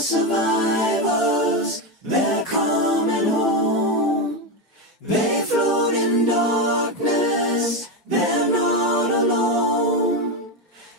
survivors. They're coming home. They float in darkness. They're not alone.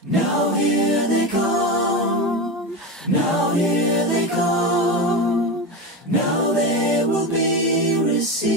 Now here they come. Now here they come. Now they will be received.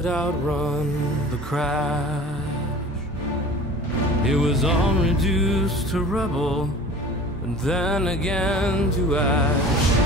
Could outrun the crash. It was all reduced to rubble, and then again to ash.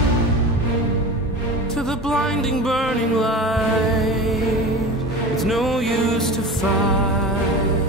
To the blinding burning light, it's no use to fight.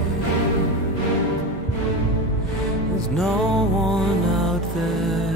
There's no one out there. There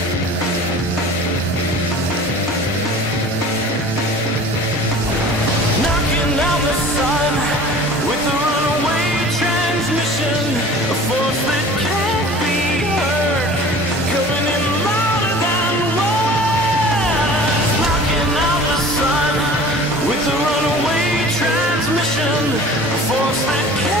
force that